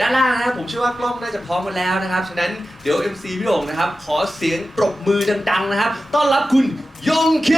ด้านล่างนะครับผมเชื่อว่ากล้องน่าจะพร้อมกันแล้วนะครับ ฉะนั้นเดี๋ยว MC พี่โด่งนะครับ ขอเสียงปรบมือดังๆนะครับ ต้อนรับคุณยงเค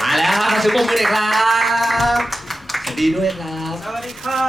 มาแล้วครับขอเสียงปรบมือหน่อยครับสวัสดีด้วยครับสวัสดีค่ะ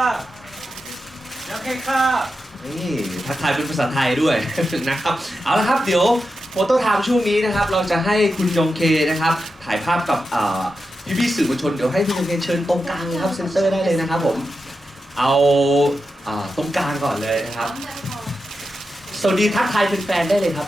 โอเคค่ะนี่ทักทายเป็นภาษาไทยด้วย นะครับ เอาละครับเดี๋ยวโฟโต้ไทม์ช่วงนี้นะครับ เราจะให้คุณยงเคนะครับ ถ่ายภาพกับ พี่พี่ๆสื่อมวลชนเดี๋ยวให้คุณยงเคเชิญตรงกลางเลยครับเซนเตอร์ได้เลยนะครับผม เอาอ่าตรงกลางก่อนเลยนะครับ สวัสดีทักทายแฟนๆได้เลยครับ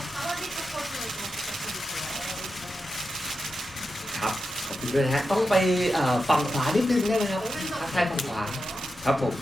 ครับขอบคุณด้วยนะฮะต้องไปเอ่อฝั่งขวานิดนึงได้ไหมครับทักทายฝั่งขวาครับผม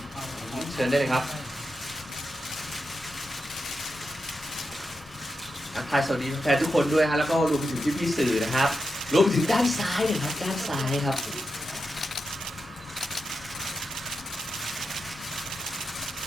เชิญได้เลยครับทักทายสวัสดีแฟนๆทุกคนด้วยฮะแล้วก็รวมไปถึงพี่ๆสื่อนะครับ รวมถึงด้านซ้ายเลยครับ ด้านซ้ายครับ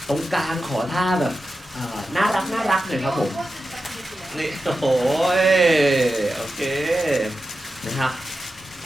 ตรงกลางขอท่าแบบอ่อน่ารักน่ารักหน่อยครับผม นี่โอ้โหยโอเคนะครับ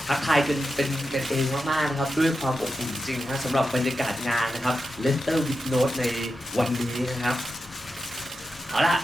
ทักทายกันเป็นกันเองมากๆนะครับ ด้วยความอบอุ่นจริงนะสำหรับบรรยากาศงานนะครับ Letter with Note ในวันนี้นะครับ เอาละ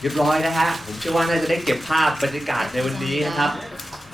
เรียบร้อยนะฮะผมเชื่อว่าน่าจะได้เก็บภาพบรรยากาศในวันนี้นะครับ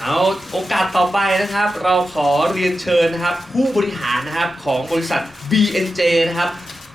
เอาโอกาสต่อไปนะครับ เราขอเรียนเชิญนะครับ ผู้บริหารนะครับของบริษัท BNJ นะครับ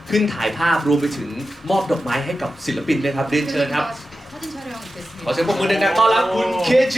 ขึ้นถ่ายภาพรวมไปถึงมอบดอกไม้ให้กับศิลปินด้วยครับ เรียนเชิญครับ 사진 촬영 있겠습니다. ขอเสียงปรบมือดังๆต้อนรับคุณ KJ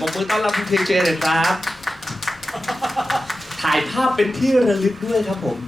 ปรบมือต้อนรับคุณ KJ หน่อยครับ ถ่ายภาพเป็นที่ระลึกด้วยครับผม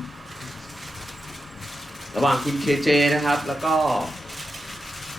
ระหว่างคุณ KJ นะครับ แล้วก็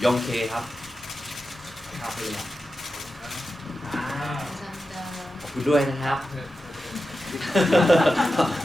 ยองเคครับครับพี่ขอบคุณด้วยนะครับ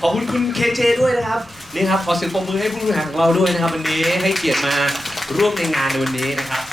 ขอบคุณคุณเคเจด้วยนะครับ นี่ครับ ขอเสียงปรบมือให้ผู้บริหารของเราด้วยนะครับ วันนี้ให้เกียรติมาร่วมในงานในวันนี้นะครับ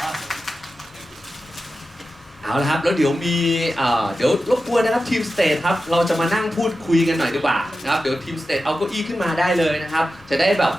เอาละครับ แล้วเดี๋ยวมีเเดี๋ยวรบกวนนะครับทีมสเตทครับ เราจะมานั่งพูดคุยกันหน่อยดีกว่านะครับ เดี๋ยวทีมสเตทเอาเก้าอี้ขึ้นมาได้เลยนะครับ จะได้แบบ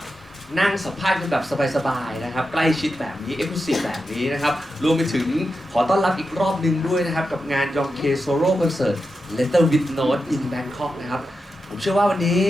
นั่งสัมภาษณ์กันแบบสบายๆนะครับ ใกล้ชิดแบบนี้เอ็กซ์คลูซีฟแบบนี้นะครับ รวมไปถึงขอต้อนรับอีกรอบหนึ่งด้วยนะครับ กับงานยองเคโซโล่คอนเสิร์ต Letter with Note in Bangkok นะครับ ผมเชื่อว่าวันนี้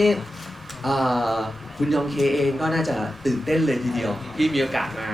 คุณยองเคเองก็น่าจะตื่นเต้นเลยทีเดียว ที่มีโอกาสมา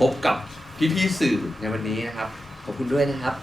พบกับพี่ๆสื่อในวันนี้นะครับ ขอบคุณด้วยนะครับ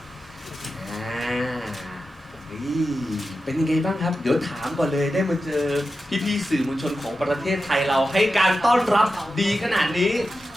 อ่า นี่เป็นยังไงบ้างครับ เดี๋ยวถามก่อนเลยได้มาเจอพี่ๆสื่อมวลชนของประเทศไทยเราให้การต้อนรับดีขนาดนี้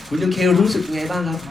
คุณยังเครู้สึกยังไงบ้างครับ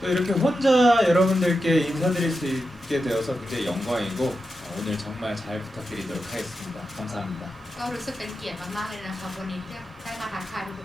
또 이렇게 혼자 여러분들께 인사드릴 수 있게 되어서 굉장히 영광이고 어, 오늘 정말 잘 부탁드리도록 하겠습니다. 감사합니다. ก็รู้สึกเป็นเกียรติมากๆเลยนะคะวันนี้ที่ได้มาทักทายทุกๆคนแบบว่า ก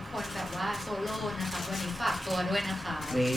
โซโล่นะคะ วันนี้ฝากตัวด้วยนะคะ นี่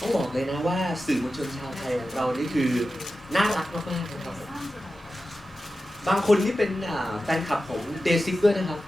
ต้องบอกเลยนะว่าสื่อมวลชนชาวไทยของเรานี่คือน่ารักมากๆนะครับ บางคนนี่เป็นอ่าแฟนคลับของเดซิกด้วยนะครับ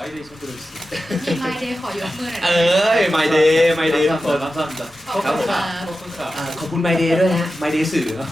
아이들이 손들어 주세요. มีไมเดย์ขอยกมือหน่อย เอ้ย my day my day ทุกคน 감사합니다. ขอบคุณค่ะ 코코카. อ่าขอบคุณ my day ด้วยนะฮะ my day สื่อครับ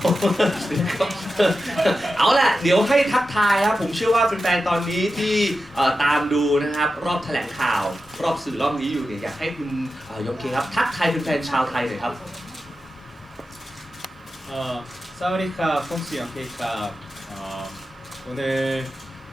เอาล่ะ เดี๋ยวให้ทักทายครับ ผมเชื่อว่าเป็นแฟนๆตอนนี้ที่เอ่อตามดูนะครับ รอบแถลงข่าว รอบสื่อรอบนี้อยู่เนี่ยอยากให้คุณเอ่อยงเคครับ ทักทายเป็นแฟนๆชาวไทยหน่อยครับ 어, 사우리카 콩스 영케이카 어, 오늘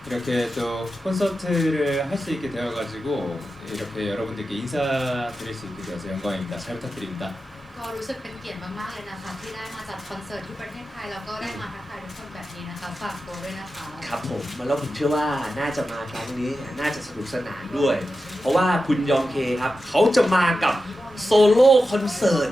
이렇게 또 콘서트를 할 수 있게 되어가지고 이렇게 여러분들께 인사드릴 수 있게 되어서 영광입니다. 잘 부탁드립니다. ก็รู้สึกเป็นเกียรติมากๆเลยนะคะ ที่ได้มาจัดคอนเสิร์ตที่ประเทศไทยแล้วก็ได้มาทักทายทุกคนแบบนี้นะคะ ฝากตัวด้วยนะคะ ครับผมแล้วผมเชื่อว่าน่าจะมาครั้งนี้น่าจะสนุกสนานด้วย เพราะว่าคุณยองเคครับ เขาจะมากับโซโล่คอนเสิร์ต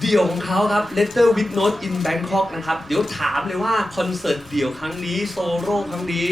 เดี่ยวของเขาครับ Letter with Note in Bangkok นะครับ เดี๋ยวถามเลยว่าคอนเสิร์ตเดี่ยวครั้งนี้โซโล่ครั้งนี้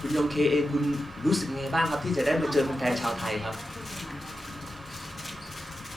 คุณยองเคเองคุณรู้สึกไงบ้างครับที่จะได้มาเจอแฟนๆชาวไทยครับ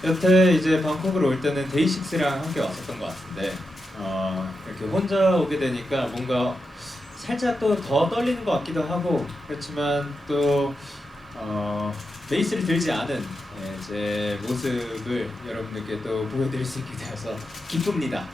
여태 이제 방콕으로 올 때는 데이식스랑 함께 왔었던 것 같은데 어, 이렇게 혼자 오게 되니까 뭔가 살짝 또 더 떨리는 것 같기도 하고 그렇지만 또 어, 베이스를 들지 않은 예, 제 모습을 여러분들께 또 보여드릴 수 있게 되어서 기쁩니다.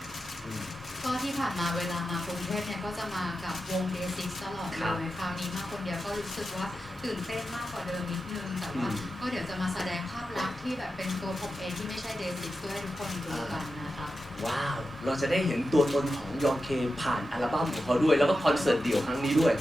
음. ก็ที่ผ่านมาเวลามากรุงเทพเนี่ยก็จะมากับวงเดซิกตลอด ครั เล บ ยคราวนี้มาคนเดียวก็รู้สึกว่าตื่นเต้นมากกว่าเดิมนิดนึงแต่ว่า อืม ก็เดี๋ยวจะมาแสดงภาพลักษณ์ที่ ที่แบบเป็นตัวผมเองที่ไม่ใช่เดซิกด้วยให้ทุกคนดูกันนะคะ ว้าว เราจะได้เห็นตัวตนของยองเคผ่านอัลบั้มของเขาด้วย แล้วก็คอนเสิร์ตเดี่ยวครั้งนี้ด้วย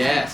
Yes.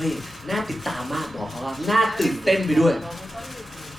เฮ้ย น่าติดตามมากบอกเขาว่า น่าตื่นเต้นไปด้วย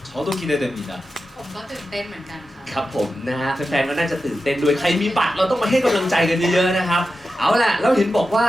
저도 기대됩니다. ผมก็ตื่นเต้นเหมือนกันค่ะ ครับผมนะฮะแฟนๆก็น่าจะตื่นเต้นด้วย ใครมีบัตรเราต้องมาให้กำลังใจกันเยอะๆนะครับ เอาล่ะ แล้วเห็นบอกว่า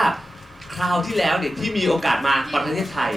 คราวที่แล้วเนี่ยที่มีโอกาสมาประเทศไทย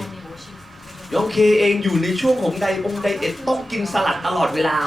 ยองเคเองอยู่ในช่วงของไดองไดเอทต้องกินสลัดตลอดเวลา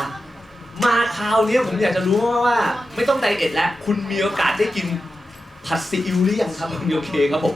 มาคราวนี้ผมอยากจะรู้ว่า ไม่ต้องไดเอทแล้ว คุณมีโอกาสได้กินผัดซีอิ๊วหรือยังครับคุณยองเคครับผม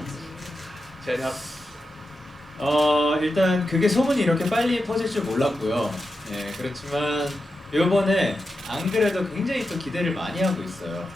เชิญครับ 어 일단 그게 소문이 이렇게 빨리 퍼질 줄 몰랐고요. 예 그렇지만 이번에 안 그래도 굉장히 또 기대를 많이 하고 있어요.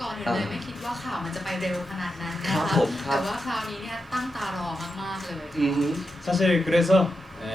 ก่อนอื่นเลยไม่คิดว่าข่าวมันจะไปเร็วขนาดนั้นนะ ครั คะ บผมครับ แต่ว่าคราวนี้เนี่ยตั้งตารอมากๆเลย อือฮึ 사실 그래서 예,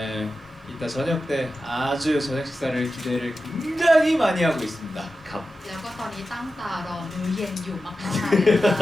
이따 저녁 때 아주 저녁 식사를 기대를 굉장히 많이 하고 있습니다. ครับ แล้วก็ตอนนี้ตั้งตารอมื้อเย็นอยู่มากๆเลยค่ะ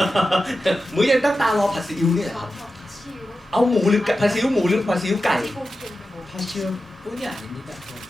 มื้อเย็นตั้งตารอผัดซีอิ๊วเนี่ยครับ เ อาหมูหรือไก่ผัดซีอิ๊วหมูหรือผัดซีอิ๊วไก่ 파시오뿐이 아닙니다.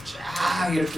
쫙 이렇게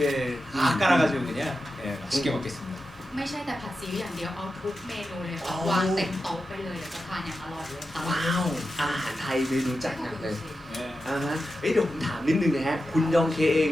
다 깔아가지고 그냥 예, 맛있게 먹겠습니다. ไม่ใช่แต่ผัดซีอิ๊วอย่างเดียวเอาทุกเมนูเลยค่ะ อ๋อ วางเต็มโต๊ะไปเลยเดี๋ยวจะทานอย่างอร่อยเลยค่ะ ว้าว อาหารไทยเมนูจัดหนักเลย 예. อ่าฮะเอ้ยเดี๋ยวผมถามนิดนึงนะฮะ คุณยองเคเอง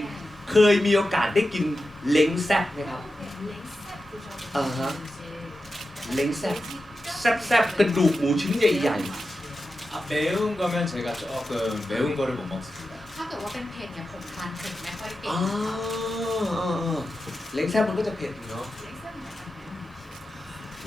เคยมีโอกาสได้กินเล้งแซ่บไหมครับ อ่าฮะ เล้งแซ่บแซ่บๆกระดูกหมูชิ้นใหญ่ 아, 매운 거면 제가 조금 매운 거를 못 먹습니다. ถ้าเกิดว่าเป็นเผ็ดเนี่ยผมทานเผ็ดไม่ค่อย ๆ เก่ อ๋ ง อเล้งแซ่บมันก็จะเผ็ดอยู่เนาะ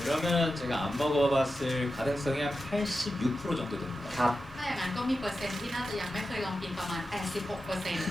그러면 제가 안 먹어봤을 가능성이 한 86% 정도 됩니다. ครับ ถ้าอย่างนั้นก็มีเปอร์เซ็นต์ที่น่าจะยังไม่เคยลองกินประมาณ 86เปอร์เซ็นต์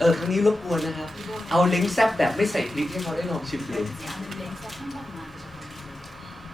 เออ ครั้งนี้รบกวนนะครับ เอาเล้งแซ่บแบบไม่ใส่พริกให้เขาได้ลองชิมดู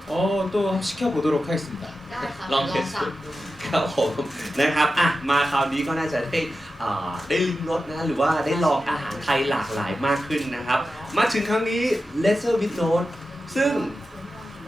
어, 또 시켜보도록 하겠습니다. ได้ค่ะ ลอง ล เท อง ส สั่ง ดู ดู ครับผมนะครับอ่ะมาคราวนี้ก็น่าจะได้อ่าได้ลิ้มรสนะหรือว่าได้ลองอาหารไทยหลากหลายมากขึ้นนะครับ มาถึงครั้งนี้ Lesser with Note ซึ่ง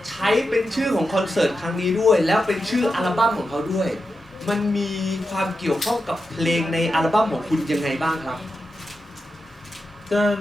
ใช้เป็นชื่อของคอนเสิร์ตครั้งนี้ด้วย แล้วเป็นชื่ออัลบั้มของเขาด้วย มันมีความเกี่ยวข้องกับเพลงในอัลบั้มของคุณยังไงบ้างครับ 일단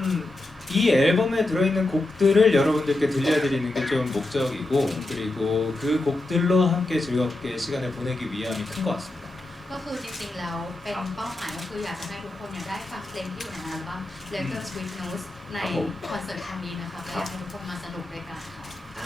이 앨범에 들어있는 곡들을 여러분들께 들려드리는 게 좀 목적이고 그리고 그 곡들로 함께 즐겁게 시간을 보내기 위함이 큰 것 같습니다. ก็คือจริงๆ แล้วเป็นเป้าหมายก็คืออยากจะให้ทุกคนเนี่ยได้ฟังเพลงที่อยู่ในอัลบั้ม Later Sweet Notes ใน ครับผม คอนเสิร์ตครั้งนี้นะคะและอยากให้ทุกคนมาสนุกด้วยกันค่ะ อ่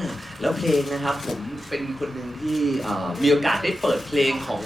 าแล้วเพลงนะครับผมเป็นคนหนึ่งที่เอ่อมีโอกาสได้เปิดเพลงของ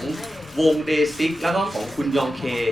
วง Day 6แล้วก็ของคุณยองเค ใ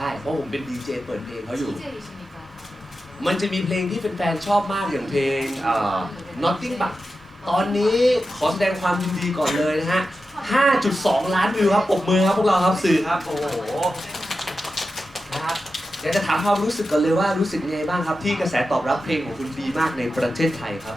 ช่เพราะผมเป็นดีเจเปิดเพลงเขาอยู่มันจะมีเพลงที่แฟนๆชอบมากอย่างเพลงเอ่อ Nothing But ตอนนี้ขอแสดงความยินดีก่อนเลยนะฮะ 5.2 ล้านวิวครับปรบมือครับพวกเราครับสื่อครับโอ้โหนะครับอยากจะถามความรู้สึกก่อนเลยว่ารู้สึกยังไงบ้างครับ ที่กระแสตอบรับเพลงของคุณดีมากในประเทศไทยครับ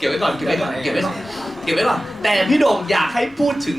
ก็บไว้ก่อน เก็บไว้ก่อน เก็บไว้ก่อน เก็บไว้ก่อน แต่พี่โด่งอยากให้พูดถึง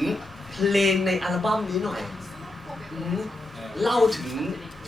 เพลงในอัลบั้มนี้หน่อยอืม 네. เล่าถึง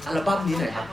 อัลบั้มนี้หน่อยครับ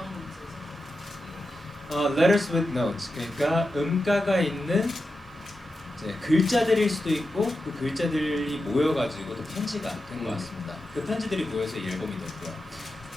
어, letters with notes 그러니까 음가가 있는 이제 글자들일 수도 있고 그 글자들이 모여가지고 또 편지가 된 것 음. 같습니다. 그 편지들이 모여서 이 앨범이 됐고요.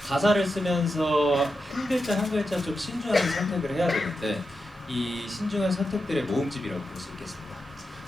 가사를 쓰면서 한 글자 한 글자 좀 신중하게 선택을 해야 되는데 이 신중한 선택들의 모음집이라고 볼 수 있겠습니다.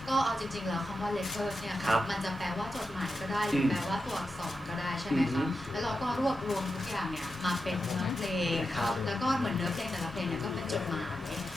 ก็เอาจริงๆแล้วคำว่า letters เนี่ย ครั ค่ะ บ มันจะแปลว่าจดหมายก็ได้หรือ ม แปลว่าตัวอักษรก็ได้ใช่ไหม อื คะ ม แล้วเราก็รวบรวมทุกอย่างเนี่ยมาเป็นเนื้อเพลง ครับ แล้วก็เหมือนเนื้อเพลงแต่ละเพลงเนี่ยก็เป็นจดหมาย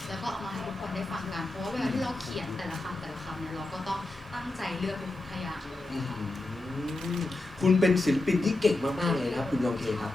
แล้วก็เอามาให้ทุกคนได้ฟังกันเพราะว่าเวลาที่เราเขียนแต่ละคำแต่ละคำเนี่ยเราก็ต้องตั้งใจเลือกทุกๆอย่างเลย อืมคุณเป็นศิลปินที่เก่งมากๆเลยนะครับ คุณยองเคครับ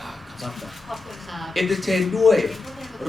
아, 감사합니다. ขอบคุณค่ะ เอนเตอร์เทนด้วย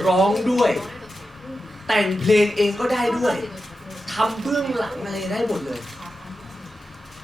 ร้องด้วย แต่งเพลงเองก็ได้ด้วย ทำเบื้องหลังอะไรได้หมดเลย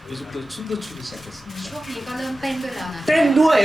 요즘 또 춤도 추기 시작했습니다. ช่วงนี้ก็เริ่มเต้นด้วยแล้วนะ เต้นด้วย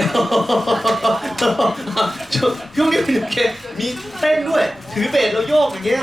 ช่วงนี้เป็นโอเคมีเต้นด้วย ถือเบสแล้วโยกอย่างเงี้ย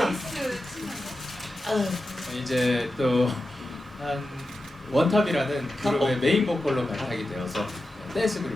เออ 이제 또 한 원탑이라는 어. 그룹의 메인 보컬로 발탁이 되어서 ได้สกุล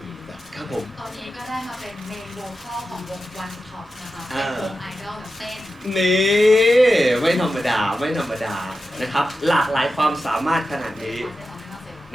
ครับผม ตอนนี้ก็ได้มาเป็นเมนโวคอลของวงวันท็อปนะคะ เป็นวงไอดอลแบบเต้น นี่ไม่ธรรมดาไม่ธรรมดานะครับ หลากหลายความสามารถขนาดนี้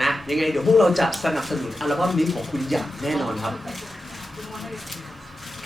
นะยังไงเดี๋ยวพวกเราจะสนับสนุนอัลบั้มนี้ของคุณอย่างแน่นอนครับ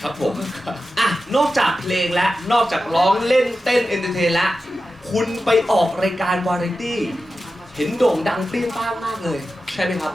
ครับผมอะนอกจากเพลงและนอกจากร้องเล่นเต้นเอนเตอร์เทนแล้วคุณไปออกรายการวาไรตี้เห็นโด่งดังเปรี้ยงป้างมากเลย ใช่ไหมครับ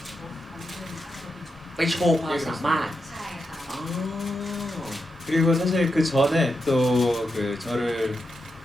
ไปโชว์ความสามารถ ใช่ค่ะ อ๋อ 그리고 사실 그 전에 또 그 저를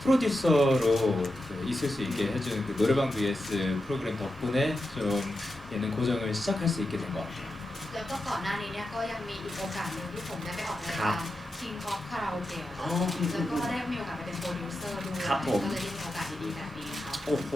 프로듀서로 그 있을 수 있게 해준 그 노래방 vs 프로그램 덕분에 좀 예능 고정을 시작할 수 있게 된 것 같아요. แล้วก็ก่อนหน้านี้เนี่ยก็ยังมีอีกโอกาสหนึ่งที่ผมได้ไปออกราย ครั การ บ King of Karaoke อ๋ออืม แล้วก็ได้มีโอกาสไปเป็นโปรดิวเซอร์ด้วย ครับผม ก็เลยได้มีโอกาสดีๆแบบนี้ครับ โอ้โห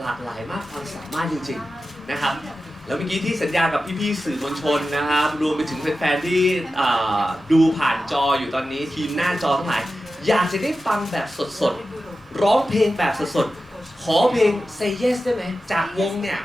หลากหลายมากความสามารถจริงๆนะครับ แล้วเมื่อกี้ที่สัญญากับพี่ๆสื่อมวลชนนะครับ รวมไปถึงแฟนๆที่อ่าดูผ่านจออยู่ตอนนี้ทีมหน้าจอทั้งหลาย อยากจะได้ฟังแบบสดๆ ร้องเพลงแบบสดๆ ขอเพลง Say Yes ได้ไหม จากวงเนี่ย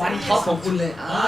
วันท็อปของคุณเลยอ่า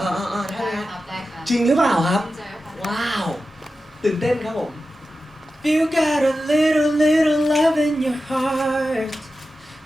อ่าอ่าอ่าได้ได้ไหมครับได้ครับจริงหรือเปล่าครับดีใจครับ ว้าว ตื่นเต้นครับผม You got a little, little love in your heart.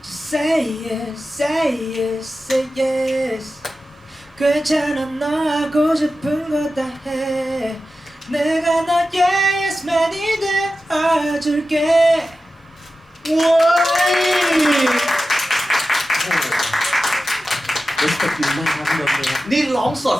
Just say yes, say yes, say yes. 괜찮아, 너 하고 싶은 거 다 해. 내가 너의 yes만이 되어줄게. ว้ายโอ้โหรู้สึกดีมากครับพี่นนท์เลยครับนี่ร้องสด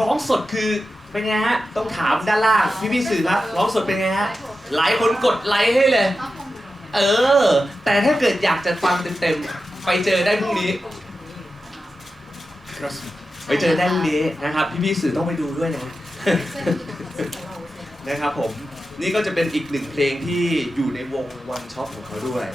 ร้องสดคือเป็นไงฮะ ต้องถามด้านล่างพี่พี่ๆสื่อครับร้องสดเป็นไงฮะ หลายคนกดไลค์ให้เลย เออ แต่ถ้าเกิดอยากจะฟังเต็มๆ ไปเจอได้พรุ่งนี้ 그렇습니다. ไปเจอได้พรุ่งนี้นะครับ พี่พี่ๆสื่อต้องไปดูด้วยนะ นะครับผม นี่ก็จะเป็นอีกหนึ่งเพลงที่อยู่ในวงวันช็อปของเขาด้วย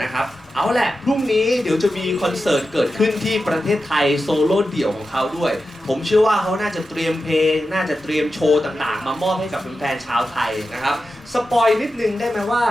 นะครับ เอาแหละ พรุ่งนี้เดี๋ยวจะมีคอนเสิร์ตเกิดขึ้นที่ประเทศไทยโซโล่เดี่ยวของเขาด้วย ผมเชื่อว่าเขาน่าจะเตรียมเพลง น่าจะเตรียมโชว์ต่างๆ มามอบให้กับแฟนๆชาวไทยนะครับ สปอยนิดนึงได้ไหมว่า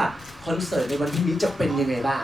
คอนเสิร์ตในวันพรุ่งนี้จะเป็นยังไงบ้าง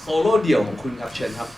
โซโล่เดี่ยวของคุณครับเชิญครับ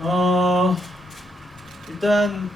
어 일단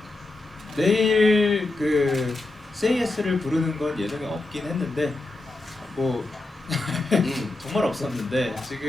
내일 그 세이에스를 부르는 건 예정에 없긴 했는데 뭐 อืม 정말 없었는데 지금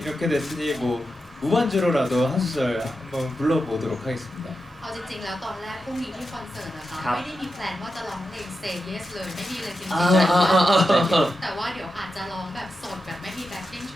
이렇게 됐으니 뭐 무반주로라도 한 소절 한번 불러보도록 하겠습니다. เอาจริงๆ แล้วตอนแรกพรุ่งนี้ที่คอนเสิร์ตนะคะ ครับ ไม่ได้มีแพลนว่าจะร้องเพลง Say Yes เลยไม่มีเลยจริง อ่าอ่าอ่าอ่า ๆแต่ว่าเดี๋ยวอาจจะร้องแบบสดแบบไม่มี backing track สั้น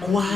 ๆให้ละกัน ไว้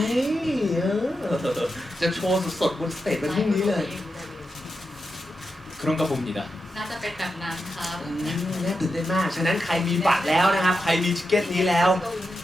เออจะโชว์สดๆบนสเตจวันพรุ่งนี้เลย 그런가 봅니다. น่าจะเป็นแบบนั้นครับ อืมน่าตื่นเต้นมาก ฉะนั้นใครมีบัตรแล้วนะครับ ใครมีทิเก็ตนี้แล้ว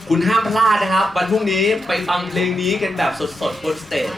คุณห้ามพลาดนะครับ วันพรุ่งนี้ไปฟังเพลงนี้กันแบบสดๆบนสเตจ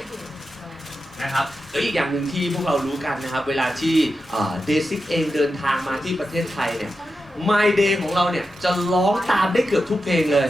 นะครับแล้วอีกอย่างหนึ่งที่พวกเรารู้กันนะครับ เวลาที่เดซิกเองเดินทางมาที่ประเทศไทยเนี่ย My Day ของเราเนี่ยจะร้องตามได้เกือบทุกเพลงเลย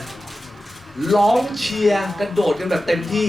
ร้องเชียร์กระโดดกันแบบเต็มที่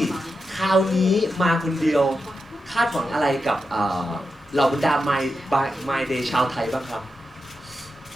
คราวนี้มาคนเดียว คาดหวังอะไรกับเอ่อเหล่าบรรดา My My Day ชาวไทยบ้างครับ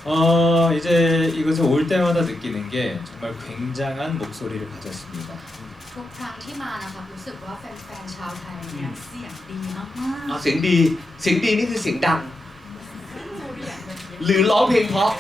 어 이제 이곳에 올 때마다 느끼는 게 정말 굉장한 목소리를 가졌습니다. ทุกครั้งที่มานะครับรู้สึกว่าแฟนๆชาวไทยเนี่ยเสียงดีมาก อ๋อเสียงดี เสียงดีนี่คือเสียงดัง หรือร้องเพลงเพราะ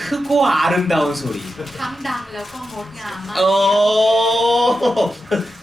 크고 아름다운 소리. ๆทั้งดังแล้วก็งดงามมาก โอ้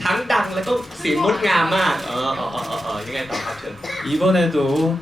ทั้งดังแล้วก็เสียงงดงามมากเออเออเออเออเออยังไงต่อครับเชิญ 이번에도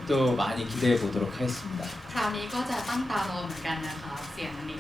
또 많이 기대해 보도록 하겠습니다. คราวนี้ก็จะตั้งตารอเหมือนกันนะคะเสียงอันนี้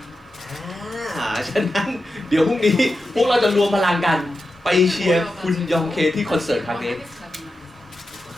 อ่าฉะนั้นเดี๋ยวพรุ่งนี้พวกเราจะรวมพลังกัน ไปเชียร์คุณยองเคที่คอนเสิร์ตครั้งนี้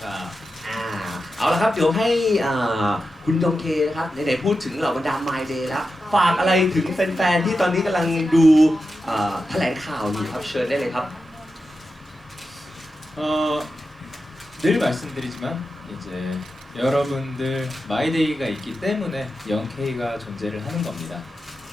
อ่าเอาละครับเดี๋ยวให้อ่าคุณยองเคนะครับไหนๆพูดถึงเหล่าบรรดา My Day แล้ว ฝากอะไรถึงแฟนๆที่ตอนนี้กำลังดูอ่าแถลงข่าวอยู่ครับเชิญได้เลยครับ 어, 늘 말씀드리지만 이제 여러분들 마이데이가 있기 때문에 영케이가 존재를 하는 겁니다.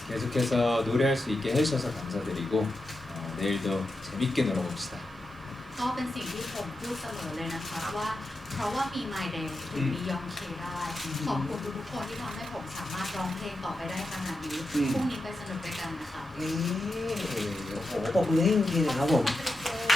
계속해서 노래할 수 있게 해주셔서 감사드리고 어, 내일도 재밌게 놀아봅시다. ก็เป็นสิ่งที่ผมพูดเสมอเลยนะคะว่า เพราะว่ามี My Day ถึงมียองเคได้ขอบคุณทุกๆคนที่ทำให้ผมสามารถร้องเพลงต่อไปได้ขนาดนี้อืมพรุ่งนี้ไปสนุกด้วยกันนะคะนี่โอ้โหปรบมือให้ยองเคหนะครับผม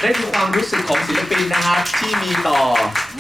นั่นคือความรู้สึกของศิลปินนะครับ ที่มีต่อ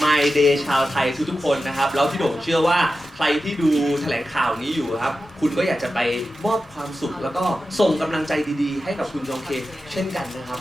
My Day ชาวไทยทุกๆคนนะครับ แล้วพี่โด่งเชื่อว่าใครที่ดูแถลงข่าวนี้อยู่ครับ คุณก็อยากจะไปมอบความสุข แล้วก็ส่งกำลังใจดีๆ ให้กับคุณยองเค เช่นกันนะครับ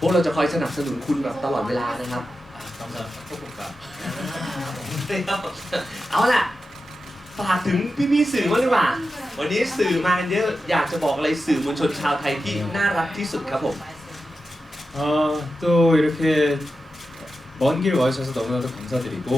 พวกเราจะคอยสนับสนุนคุณแบบตลอดเวลานะครับ 아, 감사합니다. 포코카. เอาล่ะ ฝากถึงพี่ๆสื่อมางดีกว่า วันนี้สื่อมากันเยอะอยากจะบอกอะไรสื่อมวลชนชาวไทยที่น่ารักที่สุดครับผม 어, 또 이렇게 먼 길 와주셔서 너무나도 감사드리고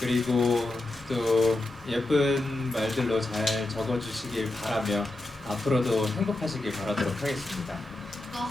그리고 또 예쁜 말들로 잘 적어주시길 바라며 앞으로도 행복하시길 바라도록 하겠습니다.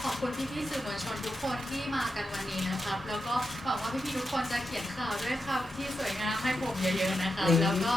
ก็ขอบคุณพี่ๆสื่อมวลชนทุกคนที่มากันวันนี้นะครับ แล้วก็หวังว่าพี่ๆทุกคนจะเขียนข่าวด้วยคำที่สวยงามให้ผมเยอะๆนะคะ นี่ แล้วก็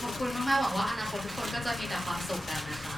ขอบคุณมากๆหวังว่าอนาคตทุกคนก็จะมีแต่ความสุขกันนะคะ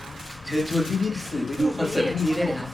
เชิญชวนพี่ๆสื่อไปดูคอนเสิร์ตพรุ่งนี้ได้เลยครับ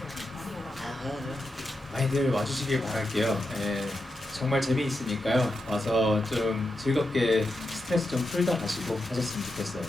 많이들 와주시길 바랄게요. 예, 정말 재미있으니까요. 와서 좀 즐겁게 스트레스 좀 풀다 가시고 하셨으면 좋겠어요.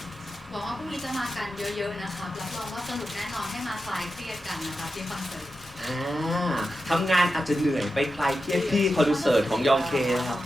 หวังว่าพรุ่งนี้จะมากันเยอะๆนะครับรับรองว่าสนุกแน่นอนให้มาคลายเครียดกันนะคะที่คอนเสิร์ต อ่าทำงานอาจจะเหนื่อยไปคลายเครียดที่คอนเสิร์ตของยองเคนะครับ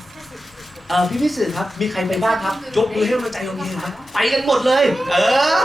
เออพี่พี่สื่อครับ มีใครไปบ้างครับยกมือให้กำลังใจยองเคครับไปกันหมดเลย เออ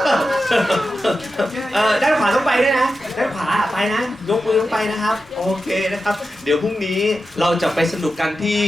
เออด้านขวาต้องไปด้วยนะด้านขวาไปนะ ยกมือต้องไปนะครับ โอเคนะครับ เดี๋ยวพรุ่งนี้เราจะไปสนุกกันที่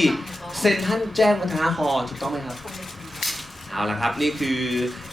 เซนทรัลแจ้งวัฒนะฮอลล์ถูกต้องไหมครับ เอาละครับ นี่คือ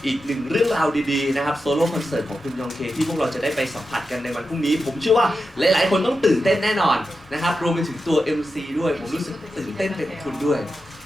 อีกหนึ่งเรื่องราวดีๆนะครับโซโล่คอนเสิร์ตของคุณยองเคที่พวกเราจะได้ไปสัมผัสกันในวันพรุ่งนี้ ผมเชื่อว่าหลายๆ คนต้องตื่นเต้นแน่นอนนะครับรวมไปถึงตัว MC ด้วย ผมรู้สึกตื่นเต้นไปกับคุณด้วย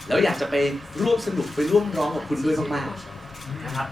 แล้วอยากจะไปร่วมสนุกไปร่วมร้องกับคุณด้วยมากๆนะครับ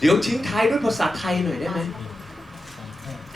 เดี๋ยวทิ้งท้ายด้วยภาษาไทยหน่อยได้ไหม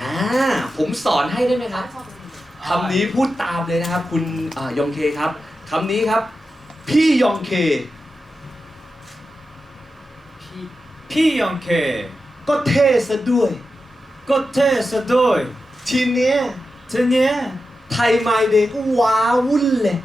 อ่าผมสอนให้ได้ไหมครับคำนี้พูดตามเลยนะครับ คุณยองเคครับคำนี้ครับ พี่ยองเค พี่ยองเค ก็เท่ซะด้วย ก็เท่ซะด้วย ทีเนี้ยทีเนี้ยไทยไม่เดย์ก็ว้าวุ่นเลย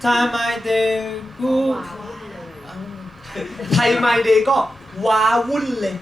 ไทยไม่เดย์กูไทยไม่เดย์ก็ว้าวุ่นเลย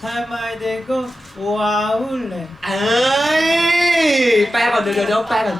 ไทยไม่เด็กก็ว้าวุ่นเลยเอ้ย แปลก่อนเดี๋ยวเดี๋ยวแปลก่อน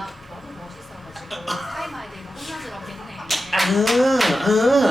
เออ เออ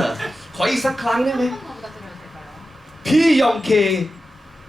ขออีกสักครั้งได้ไหม พี่ยองเค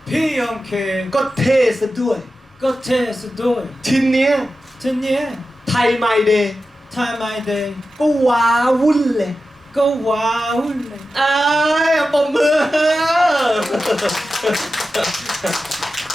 พี่ยองเคก็เท่ซะด้วย ก็เท่ซะด้วยทีเนี้ยทีเนี้ยไทยไม่เดย์ไทยไม่เดย์ก็ว้าวุ่นเลย ก็ว้าวุ่นเลยเอ้ยปมมือ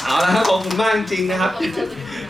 เอาละครับขอบคุณมากจริงๆนะครับ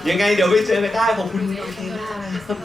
ยังไงเดี๋ยวไปเจอกันได้ขอบคุณโอเคมากนะครับ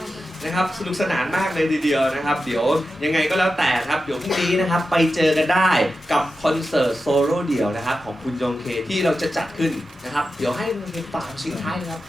นะครับ สนุกสนานมากเลยทีเดียวนะครับ เดี๋ยวยังไงก็แล้วแต่ครับเดี๋ยวพรุ่งนี้นะครับ ไปเจอกันได้กับคอนเสิร์ตโซโล่เดี่ยวนะครับ ของคุณยองเคที่เราจะจัดขึ้นนะครับ เดี๋ยวให้คุณยองเคฝากสิ่งท้ายนะครับ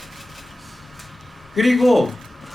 그리고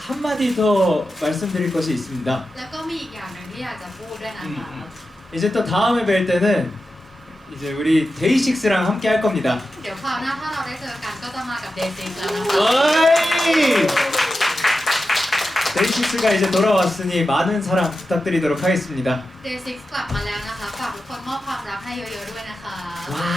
한마디 더 말씀드릴 것이 있습니다 แล้วก็มีอีกอย่างหนึ่งที่อยากจะพูดด้วยนะคะ 이제 또 다음에 뵐 때는 이제 우리 데이식스랑 함께 할 겁니다 เดี๋ยวคราวหน้าถ้าเราได้เจอกันก็จะมากับเดซิกแล้วนะคะ เฮ้ย 데이식스가 이제 돌아왔으니 많은 사랑 부탁드리도록 하겠습니다 เดซิกกลับมาแล้วนะคะฝากทุกคนมอบความรักให้เยอะๆด้วยนะคะ ว้า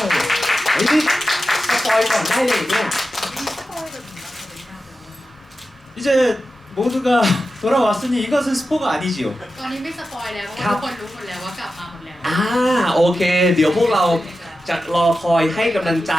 วเฮ้ยนี่สปอยก่อนได้เลยเนี่ย 이제 모두가 돌아왔으니 이것은 스포가 아니지요 ตอนนี้ไม่สปอยแล้วเพราะว่าทุกคนรู้หมดแล้วว่ากลับมาหมดแล้ว อ่าโอเค เดี๋ยวพวกเราจะรอคอยให้กำลังใจ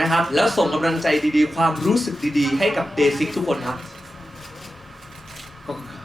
นะครับ แล้วส่งกำลังใจดีๆ ความรู้สึกดีๆ ให้กับเดซิกทุกคนครับ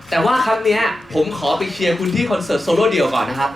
แต่ว่าครั้งเนี้ยผมขอไปเชียร์คุณที่คอนเสิร์ตโซโล่เดี่ยวก่อนนะครับ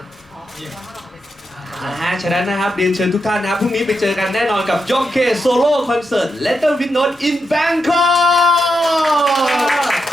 นะฮะฉะนั้นนะครับเรียนเชิญทุกท่านนะครับพรุ่งนี้ไปเจอกันแน่นอนกับยองเคโซโล่คอนเสิร์ต Letter with Note in Bangkok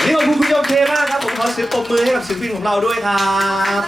นี่ขอบคุณคุณโยเคมากครับผมขอเสียงปรบมือให้กับศิลปินของเราด้วยครับ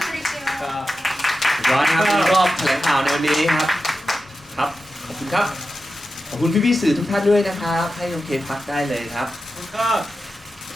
ร้อนครับในรอบแถลงข่าวในวันนี้ครับ ครับ ขอบคุณครับ ขอบคุณพี่ๆสื่อทุกท่านด้วยนะครับ ให้โอเคพักได้เลยครับก็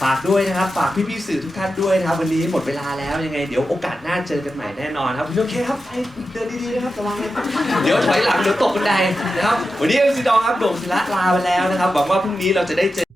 ฝากด้วยนะครับ ฝากพี่ๆสื่อทุกท่านด้วยนะครับ วันนี้หมดเวลาแล้วยังไง เดี๋ยวโอกาสหน้าเจอกันใหม่แน่นอนครับคุณโอเคครับไปเดินดีๆนะครับระวังนะครับเดี๋ยวถอยหลังเดี๋ยวตกบันไดนะครับ วันนี้เอ็มซีดองครับโด่งศิละลาไปแล้วนะครับหวังว่าพรุ่งนี้เราจะได้เจอ